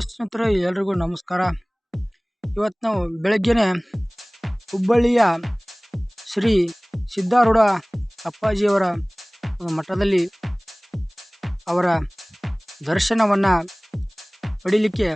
ಸ್ನೇಹಿತರೆ, ಎಲ್ರಿಗೂ ನಮಸ್ಕಾರ. ಇವತ್ತು ನಾವು ಬೆಳಗ್ಗೆನೆ ಹುಬ್ಬಳ್ಳಿಯ ಶ್ರೀ ಸಿದ್ಧಾರೂಢ ಅಪ್ಪಾಜಿಯವರ ಒಂದು ಮಠದಲ್ಲಿ ಅವರ ದರ್ಶನವನ್ನು ಪಡೀಲಿಕ್ಕೆ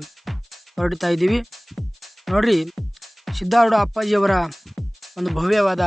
ಹೊರಡ್ತಾ ಇದ್ದೀವಿ. ನೋಡ್ರಿ ಸಿದ್ಧಾರೂಢ ಅಪ್ಪಾಜಿಯವರ ಒಂದು ಭವ್ಯವಾದ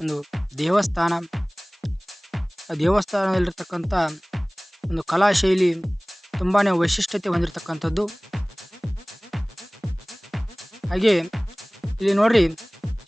ಒಂದು ದೇವಸ್ಥಾನ. ಆ ದೇವಸ್ಥಾನದಲ್ಲಿರ್ತಕ್ಕಂಥ ಒಂದು ಕಲಾ ಶೈಲಿ ತುಂಬಾ ವೈಶಿಷ್ಟ್ಯತೆ ಹೊಂದಿರತಕ್ಕಂಥದ್ದು. ಹಾಗೆ ಇಲ್ಲಿ ನೋಡ್ರಿ,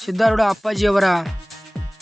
ಸಿದ್ಧಾರೂಢ ಅಪ್ಪಾಜಿಯವರ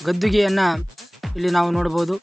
ಗದ್ದುಗೆಯನ್ನು ಇಲ್ಲಿ ನಾವು ನೋಡ್ಬೋದು.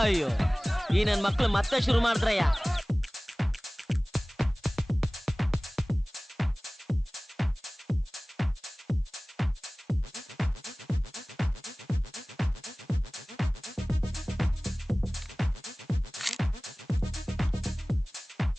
ಅಯ್ಯೋ, ಈ ನನ್ನ ಮಕ್ಕಳು ಮತ್ತೆ ಶುರು ಮಾಡಿದ್ರಯ್ಯ?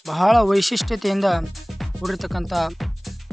ಬಹಳ ವೈಶಿಷ್ಟ್ಯತೆಯಿಂದ ಕೂಡಿರ್ತಕ್ಕಂಥ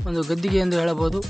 ಒಂದು ಗದ್ದಿಗೆ ಎಂದು ಹೇಳಬಹುದು.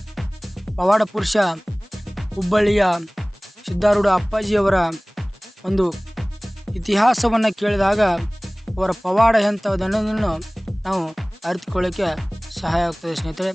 ಪವಾಡ ಪುರುಷ ಹುಬ್ಬಳ್ಳಿಯ ಸಿದ್ಧಾರೂಢ ಅಪ್ಪಾಜಿಯವರ ಒಂದು ಇತಿಹಾಸವನ್ನು ಕೇಳಿದಾಗ ಅವರ ಪವಾಡ ಎಂಥದನ್ನೋದನ್ನು ನಾವು ಅರಿತುಕೊಳ್ಳೋಕ್ಕೆ ಸಹಾಯ ಆಗ್ತದೆ ಸ್ನೇಹಿತರೆ.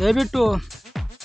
ದಯವಿಟ್ಟು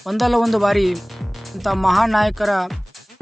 ಒಂದಲ್ಲ ಒಂದು ಬಾರಿ ಇಂಥ ಮಹಾನ್ ನಾಯಕರ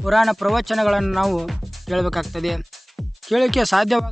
ಪುರಾಣ ಪ್ರವಚನಗಳನ್ನು ನಾವು ಕೇಳಬೇಕಾಗ್ತದೆ. ಕೇಳೋಕ್ಕೆ ಸಾಧ್ಯವಾಗ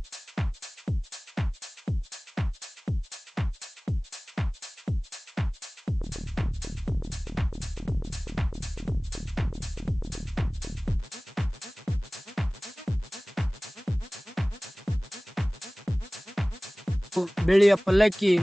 ಬೆಳ್ಳಿಯ ಪಲ್ಲಕ್ಕಿ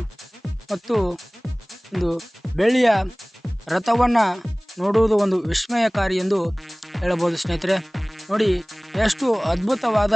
ಮತ್ತು ಒಂದು ಬೆಳ್ಳಿಯ ರಥವನ್ನು ನೋಡುವುದು ಒಂದು ವಿಸ್ಮಯಕಾರಿ ಎಂದು ಹೇಳಬಹುದು ಸ್ನೇಹಿತರೆ. ನೋಡಿ, ಎಷ್ಟು ಅದ್ಭುತವಾದ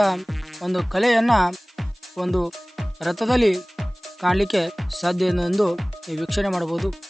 ಒಂದು ಕಲೆಯನ್ನು ಒಂದು ರಥದಲ್ಲಿ ಕಾಣಲಿಕ್ಕೆ ಸಾಧ್ಯ ಎಂದು ವೀಕ್ಷಣೆ ಮಾಡಬಹುದು.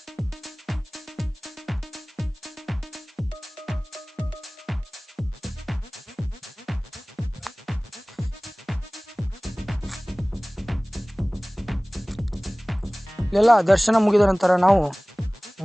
ಇಲ್ಲೆಲ್ಲ ದರ್ಶನ ಮುಗಿದ ನಂತರ ನಾವು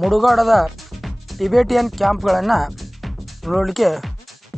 ಮುಡುಗಾಡದ ಟಿಬೇಟಿಯನ್ ಕ್ಯಾಂಪ್ಗಳನ್ನು ನೋಡಲಿಕ್ಕೆ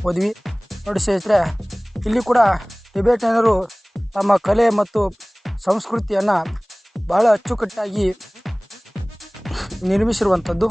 ಹೋದ್ವಿ. ನೋಡಿ ಸ್ನೇಹಿತರೆ, ಇಲ್ಲಿ ಕೂಡ ಟಿಬೇಟಿಯನರು ತಮ್ಮ ಕಲೆ ಮತ್ತು ಸಂಸ್ಕೃತಿಯನ್ನು ಬಹಳ ಅಚ್ಚುಕಟ್ಟಾಗಿ ನಿರ್ಮಿಸಿರುವಂಥದ್ದು.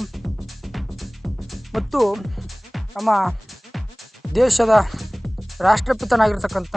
ಮತ್ತು ನಮ್ಮ ದೇಶದ ರಾಷ್ಟ್ರಪಿತನಾಗಿರ್ತಕ್ಕಂಥ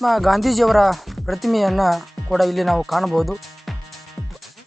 ಮಹಾತ್ಮ ಗಾಂಧೀಜಿಯವರ ಪ್ರತಿಮೆಯನ್ನು ಕೂಡ ಇಲ್ಲಿ ನಾವು ಕಾಣಬಹುದು.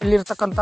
ಇಲ್ಲಿರ್ತಕ್ಕಂಥ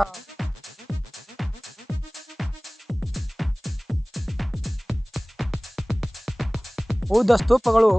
ಬೌದ್ಧ ಸ್ತೂಪಗಳು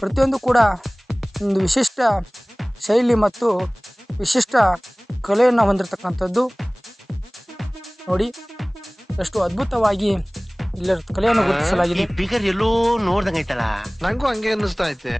ಪ್ರತಿಯೊಂದು ಕೂಡ ಒಂದು ವಿಶಿಷ್ಟ ಶೈಲಿ ಮತ್ತು ವಿಶಿಷ್ಟ ಕಲೆಯನ್ನು ಹೊಂದಿರತಕ್ಕಂಥದ್ದು. ನೋಡಿ ಎಷ್ಟು ಅದ್ಭುತವಾಗಿ ಇಲ್ಲಿ ಕಲೆಯನ್ನು ಗುರುತಿಸಲಾಗಿದೆ. ಎಲ್ಲೋ ನೋಡ್ದಂಗೈತಲ್ಲ ನಂಗೂ ಹಂಗೆ ಅನ್ನಿಸ್ತಾ ಐತೆ.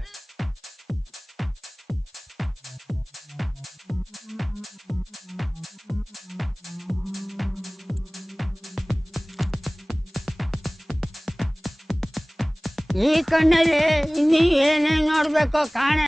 ಈ ಕಣ್ಣಲ್ಲಿ ಇನ್ನೂ ಏನೇನು ನೋಡ್ಬೇಕೋ ಕಾಣೆ.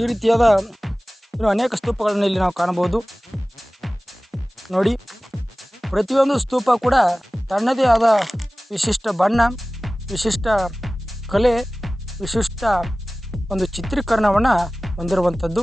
ಈ ರೀತಿಯಾದ ಇನ್ನು ಅನೇಕ ಸ್ತೂಪಗಳನ್ನು ಇಲ್ಲಿ ನಾವು ಕಾಣಬಹುದು. ನೋಡಿ, ಪ್ರತಿಯೊಂದು ಸ್ತೂಪ ಕೂಡ ತನ್ನದೇ ಆದ ವಿಶಿಷ್ಟ ಬಣ್ಣ, ವಿಶಿಷ್ಟ ಕಲೆ, ವಿಶಿಷ್ಟ ಒಂದು ಚಿತ್ರೀಕರಣವನ್ನು ಹೊಂದಿರುವಂಥದ್ದು.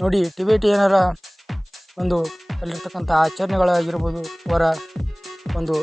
ನೋಡಿ ಟಿಬೇಟಿಯನರ ಒಂದು ಅಲ್ಲಿರ್ತಕ್ಕಂಥ ಆಚರಣೆಗಳಾಗಿರ್ಬೋದು, ಅವರ ಒಂದು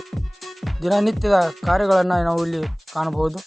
ದಿನನಿತ್ಯದ ಕಾರ್ಯಗಳನ್ನು ನಾವು ಇಲ್ಲಿ ಕಾಣಬಹುದು.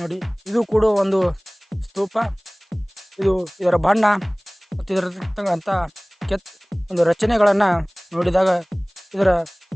ನೋಡಿ, ಇದು ಕೂಡ ಒಂದು ಸ್ತೂಪ. ಇದು ಇದರ ಬಣ್ಣ ಮತ್ತು ಇದರತಕ್ಕಂಥ ಕೆತ್ ಒಂದು ರಚನೆಗಳನ್ನು ನೋಡಿದಾಗ ಇದರ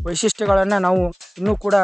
ವೈಶಿಷ್ಟ್ಯಗಳನ್ನು ನಾವು ಇನ್ನೂ ಕೂಡ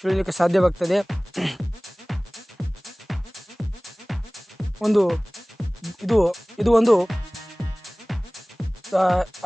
ತಿಳಿಯಲಿಕ್ಕೆ ಸಾಧ್ಯವಾಗ್ತದೆ. ಒಂದು ಇದು ಇದು ಒಂದು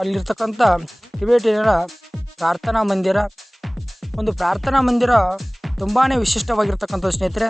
ಅಲ್ಲಿರ್ತಕ್ಕಂಥ ಟಿಬೇಟಿಯನರ ಪ್ರಾರ್ಥನಾ ಮಂದಿರ. ಒಂದು ಪ್ರಾರ್ಥನಾ ಮಂದಿರ ತುಂಬಾ ವಿಶಿಷ್ಟವಾಗಿರ್ತಕ್ಕಂಥ ಸ್ನೇಹಿತರೆ.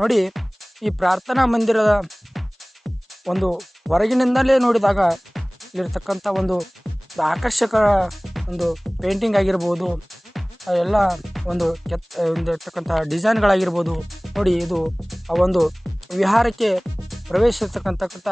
ನೋಡಿ ಈ ಪ್ರಾರ್ಥನಾ ಮಂದಿರದ ಒಂದು ಹೊರಗಿನಿಂದಲೇ ನೋಡಿದಾಗ ಇಲ್ಲಿರ್ತಕ್ಕಂಥ ಒಂದು ಆಕರ್ಷಕ ಒಂದು ಪೇಂಟಿಂಗ್ ಆಗಿರ್ಬೋದು ಎಲ್ಲ ಒಂದು ಕೆತ್ ಇರ್ತಕ್ಕಂಥ ಡಿಸೈನ್ಗಳಾಗಿರ್ಬೋದು. ನೋಡಿ, ಇದು ಆ ಒಂದು ವಿಹಾರಕ್ಕೆ ಪ್ರವೇಶಿಸತಕ್ಕಂಥಕ್ಕಂಥ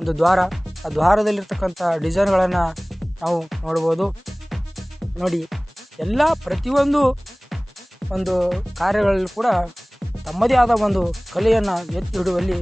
ಒಂದು ದ್ವಾರ. ಆ ದ್ವಾರದಲ್ಲಿರ್ತಕ್ಕಂಥ ಡಿಸೈನ್ಗಳನ್ನು ನಾವು ನೋಡ್ಬೋದು. ನೋಡಿ, ಎಲ್ಲ ಪ್ರತಿಯೊಂದು ಒಂದು ಕಾರ್ಯಗಳಲ್ಲೂ ಕೂಡ ತಮ್ಮದೇ ಆದ ಒಂದು ಕಲೆಯನ್ನು ಎತ್ತಿ ಹಿಡುವಲ್ಲಿ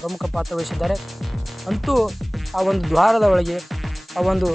ಪ್ರಮುಖ ಪಾತ್ರ ವಹಿಸಿದ್ದಾರೆ. ಅಂತೂ ಆ ಒಂದು ದ್ವಾರದ ಒಳಗೆ, ಆ ಒಂದು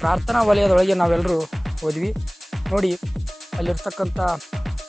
ಪ್ರಾರ್ಥನಾ ವಲಯದೊಳಗೆ ನಾವೆಲ್ಲರೂ ಹೋದ್ವಿ. ನೋಡಿ, ಅಲ್ಲಿರ್ತಕ್ಕಂಥ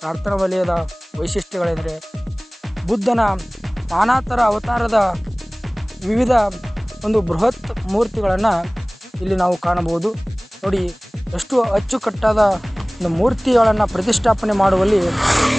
ಪ್ರಾರ್ಥನಾ ವಲಯದ ವೈಶಿಷ್ಟ್ಯಗಳೆಂದರೆ, ಬುದ್ಧನ ನಾನಾ ಥರ ಅವತಾರದ ವಿವಿಧ ಒಂದು ಬೃಹತ್ ಮೂರ್ತಿಗಳನ್ನು ಇಲ್ಲಿ ನಾವು ಕಾಣಬಹುದು. ನೋಡಿ, ಎಷ್ಟು ಅಚ್ಚುಕಟ್ಟಾದ ಮೂರ್ತಿಗಳನ್ನು ಪ್ರತಿಷ್ಠಾಪನೆ ಮಾಡುವಲ್ಲಿ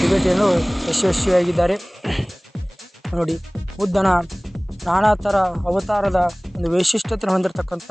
ಟಿಬೇಟಿಯರು ಯಶಸ್ವಿಯಾಗಿದ್ದಾರೆ. ನೋಡಿ, ಬುದ್ಧನ ನಾನಾ ಥರ ಅವತಾರದ ಒಂದು ವೈಶಿಷ್ಟ್ಯತೆ ಹೊಂದಿರತಕ್ಕಂಥ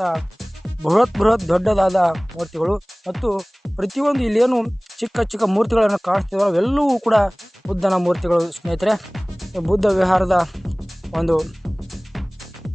ಬೃಹತ್ ಬೃಹತ್ ದೊಡ್ಡದಾದ ಮೂರ್ತಿಗಳು ಮತ್ತು ಪ್ರತಿಯೊಂದು ಇಲ್ಲೇನು ಚಿಕ್ಕ ಚಿಕ್ಕ ಮೂರ್ತಿಗಳನ್ನು ಕಾಣಿಸ್ತಿದ್ದಾವೆ ಅವೆಲ್ಲವೂ ಕೂಡ ಬುದ್ಧನ ಮೂರ್ತಿಗಳು. ಸ್ನೇಹಿತರೆ ಬುದ್ಧ ವಿಹಾರದ ಒಂದು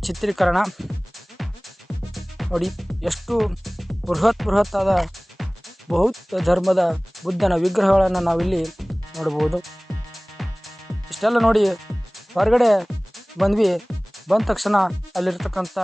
ಚಿತ್ರೀಕರಣ. ನೋಡಿ, ಎಷ್ಟು ಬೃಹತ್ ಬೃಹತ್ತಾದ ಬೌದ್ಧ ಧರ್ಮದ ಬುದ್ಧನ ವಿಗ್ರಹಗಳನ್ನು ನಾವಿಲ್ಲಿ ನೋಡಬಹುದು. ಇಷ್ಟೆಲ್ಲ ನೋಡಿ ಹೊರಗಡೆ ಬಂದ್ವಿ. ಬಂದ ತಕ್ಷಣ ಅಲ್ಲಿರ್ತಕ್ಕಂಥ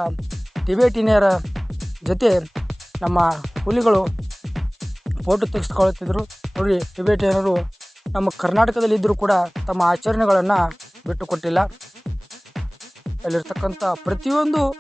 ಟಿಬೇಟಿನಿಯರ ಜೊತೆ ನಮ್ಮ ಹುಲಿಗಳು ಫೋಟೋ ತೆಗೆಸ್ಕೊಳ್ತಿದ್ರು. ನೋಡಿ ಟಿಬೇಟಿಯನರು ನಮ್ಮ ಕರ್ನಾಟಕದಲ್ಲಿ ಇದ್ದರೂ ಕೂಡ ತಮ್ಮ ಆಚರಣೆಗಳನ್ನು ಬಿಟ್ಟುಕೊಟ್ಟಿಲ್ಲ. ಅಲ್ಲಿರ್ತಕ್ಕಂಥ ಪ್ರತಿಯೊಂದು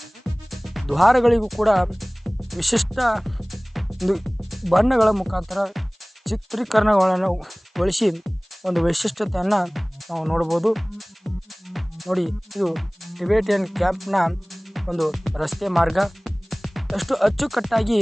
ದ್ವಾರಗಳಿಗೂ ಕೂಡ ವಿಶಿಷ್ಟ ಒಂದು ಬಣ್ಣಗಳ ಮುಖಾಂತರ ಚಿತ್ರೀಕರಣಗಳನ್ನು ಬಳಸಿ ಒಂದು ವೈಶಿಷ್ಟ್ಯತೆಯನ್ನು ನಾವು ನೋಡ್ಬೋದು ನೋಡಿ, ಇದು ಟಿಬೇಟಿಯನ್ ಕ್ಯಾಂಪ್ನ ಒಂದು ರಸ್ತೆ ಮಾರ್ಗ. ಎಷ್ಟು ಅಚ್ಚುಕಟ್ಟಾಗಿ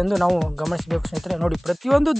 ಎಂದು ನಾವು ಗಮನಿಸಬೇಕು ಸ್ನೇಹಿತರೆ. ನೋಡಿ, ಪ್ರತಿಯೊಂದು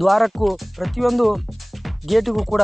ದ್ವಾರಕ್ಕೂ, ಪ್ರತಿಯೊಂದು ಗೇಟಿಗೂ ಕೂಡ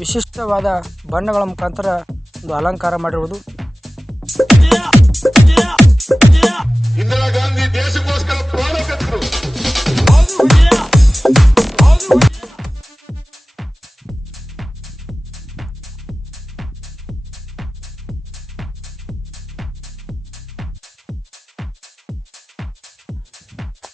ವಿಶಿಷ್ಟವಾದ ಬಣ್ಣಗಳ ಮುಖಾಂತರ ಒಂದು ಅಲಂಕಾರ ಮಾಡಿರುವುದು.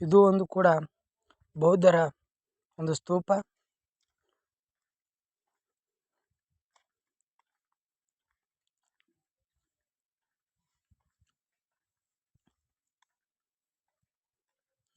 ಇದು ಒಂದು ಕೂಡ ಬೌದ್ಧರ ಒಂದು ಸ್ತೂಪ.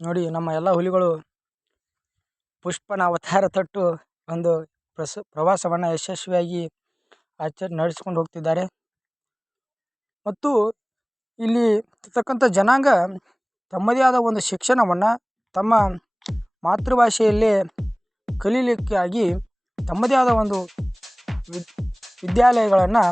ನೋಡಿ ನಮ್ಮ ಎಲ್ಲ ಹುಲಿಗಳು ಪುಷ್ಪನ ಅವತಾರ ತೊಟ್ಟು ಒಂದು ಪ್ರಸ, ಪ್ರವಾಸವನ್ನು ಯಶಸ್ವಿಯಾಗಿ ಆಚರ್ ನಡೆಸ್ಕೊಂಡು ಹೋಗ್ತಿದ್ದಾರೆ. ಮತ್ತು ಇಲ್ಲಿ ಇರ್ತಕ್ಕಂಥ ಜನಾಂಗ ತಮ್ಮದೇ ಆದ ಒಂದು ಶಿಕ್ಷಣವನ್ನು ತಮ್ಮ ಮಾತೃಭಾಷೆಯಲ್ಲೇ ಕಲೀಲಿಕ್ಕಾಗಿ ತಮ್ಮದೇ ಆದ ಒಂದು ವಿದ್, ವಿದ್ಯಾಲಯಗಳನ್ನು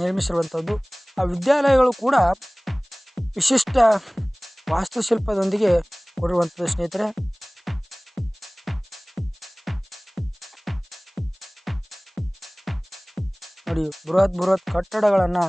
ನಿರ್ಮಿಸಿರುವಂಥದ್ದು. ಆ ವಿದ್ಯಾಲಯಗಳು ಕೂಡ ವಿಶಿಷ್ಟ ವಾಸ್ತುಶಿಲ್ಪದೊಂದಿಗೆ ಕೊಡಿರುವಂಥದ್ದು ಸ್ನೇಹಿತರೆ. ನೋಡಿ, ಬೃಹತ್ ಬೃಹತ್ ಕಟ್ಟಡಗಳನ್ನು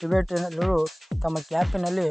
ಟಿಬೇಟಿನಲ್ಲೂ ತಮ್ಮ ಕ್ಯಾಪಿನಲ್ಲಿ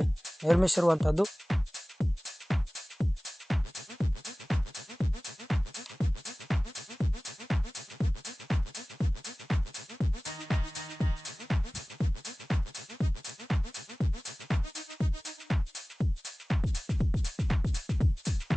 ನಿರ್ಮಿಸಿರುವಂಥದ್ದು.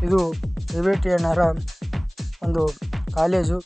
ಇದು ಟಿಬೇಟಿಯನ್ನರ ಒಂದು ಕಾಲೇಜು.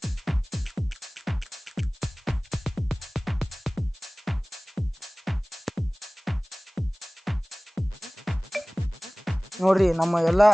ನೋಡ್ರಿ, ನಮ್ಮ ಎಲ್ಲ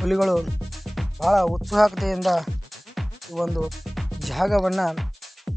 ಹುಲಿಗಳು ಬಹಳ ಉತ್ಸಾಹತೆಯಿಂದ ಈ ಒಂದು ಜಾಗವನ್ನು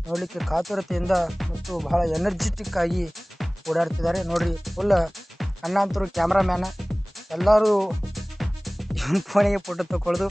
ನೋಡಲಿಕ್ಕೆ ಕಾತುರತೆಯಿಂದ ಮತ್ತು ಬಹಳ ಎನರ್ಜೆಟಿಕ್ ಆಗಿ ಓಡಾಡ್ತಿದ್ದಾರೆ. ನೋಡ್ರಿ ಫುಲ್ ಅಣ್ಣ ಅಂತರು ಕ್ಯಾಮ್ರಾಮ್ಯಾನ ಎಲ್ಲರೂ ಇವನ್ ಫೋನಿಗೆ ಫೋಟೋ ತಗೊಳ್ದು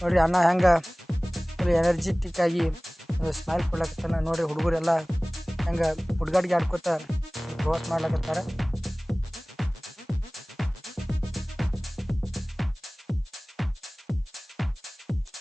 ನೋಡ್ರಿ, ಅಣ್ಣ ಹೆಂಗೆ ಎನರ್ಜೆಟಿಕ್ ಆಗಿ ಸ್ಮೈಲ್ ಕೊಡ್ಲಕತ್ತಾನ. ನೋಡ್ರಿ, ಹುಡುಗರೆಲ್ಲ ಹೆಂಗೆ ಹುಡುಗಾಡ್ಗೆ ಆಡ್ಕೋತ ಪ್ರವಾಸ ಮಾಡ್ಲಕತ್ತಾರ.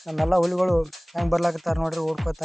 ನಮ್ಮೆಲ್ಲ ಹುಲಿಗಳು ಹೆಂಗೆ ಬರ್ಲಾಕತ್ತಾರ ನೋಡ್ರಿ ಓಡ್ಕೋತ.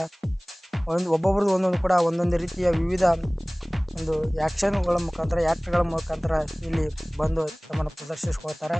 ಒಂದು, ಒಬ್ಬೊಬ್ರದ್ದು ಒಂದೊಂದು ಕೂಡ ಒಂದೊಂದು ರೀತಿಯ ವಿವಿಧ ಒಂದು ಆ್ಯಕ್ಷನ್ಗಳ ಮುಖಾಂತರ ಆ್ಯಕ್ಟ್ಗಳ ಮುಖಾಂತರ ಇಲ್ಲಿ ಬಂದು ತಮ್ಮನ್ನು ಪ್ರದರ್ಶಿಸ್ಕೊಳ್ತಾರೆ.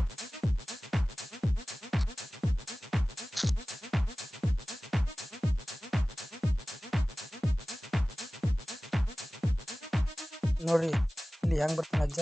ನೋಡ್ರಿ ಇಲ್ಲಿ ಹೆಂಗ್ ಬರ್ತಾನೆ ಅಜ್ಜ?